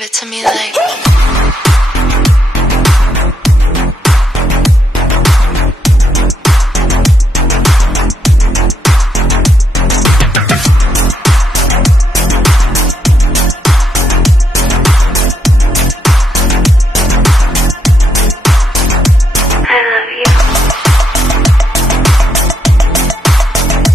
give it to me like.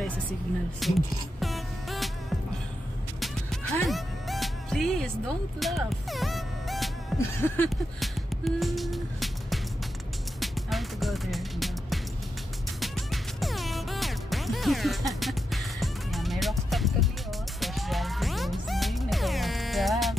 Tayo sa signal. So. Han! Please, don't laugh. I want to go there. Yeah, may rooftop kami oh. Social cruising. May rooftop.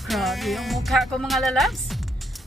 grabe yung mukha ko mga lalabs.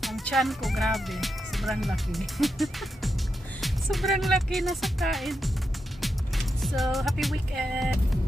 Ang chan ko, grabe. Sobrang laki. Sobrang laki na sa kain. So, happy weekend!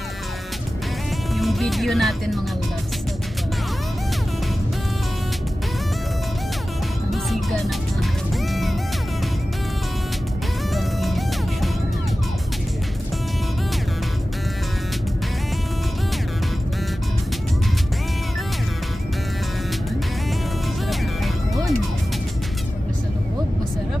Masarap.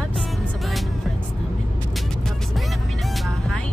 Lalabs dun sa bahay ng friends namin. Tapos uwi na kami ng bahay.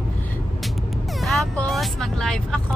Tapos mag-live ako.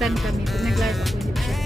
Salitan kami. Pag nag-live ako, hindi siya.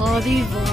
Oh, diba?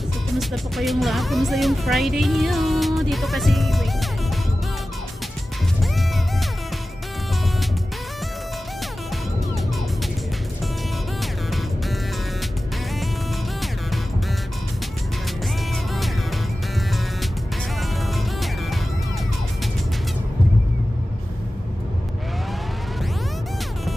So, kumusta po kayong lahat? Kumusta yung Friday niyo?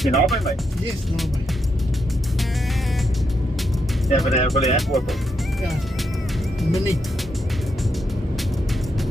In Albany, mate. Yes, no way. Ja, bij de, bij de headquarters. Ja. Mini.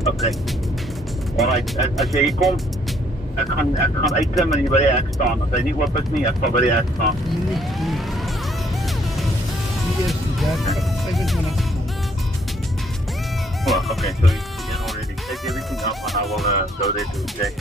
Oké. Alright, als- je hier komt, ik ga, ik ga uitklimmen hier bij de hek staan. Als hij niet open is nie, ek sal by die hek staan. Mini. Mini. Die is 30, 25 seconden. Oh, okay, so you can already take everything up and I will uh, go there to check.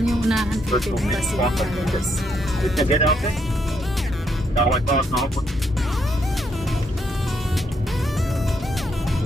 yun yung na-unfitted kasi yung nalabas. Did you get out there? Tawag ko ako po.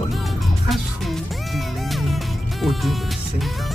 Olha, azul, de lei, 80%.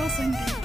Rosenberg.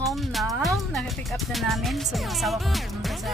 Home now. Nag-pick up na namin. So yung asawa ko pumunta sa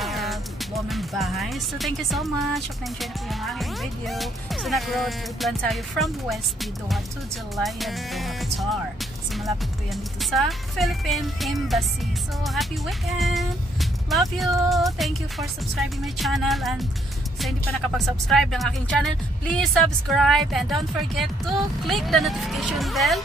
lumang bahay. So thank you so much. Hope na-enjoy na po yung aking video. So nag-road trip lang tayo from West Doha to Jalaya, Doha, Qatar. So malapit po yan dito sa Philippine Embassy. So happy weekend! Love you! Thank you for subscribing my channel and sa hindi pa nakapag-subscribe ng aking channel, please subscribe and don't forget to click the notification bell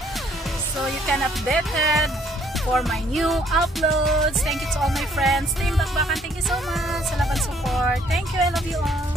so you can updated for my new uploads. Thank you to all my friends. Team Bakbakan, thank you so much sa laban support. Thank you, I love you all.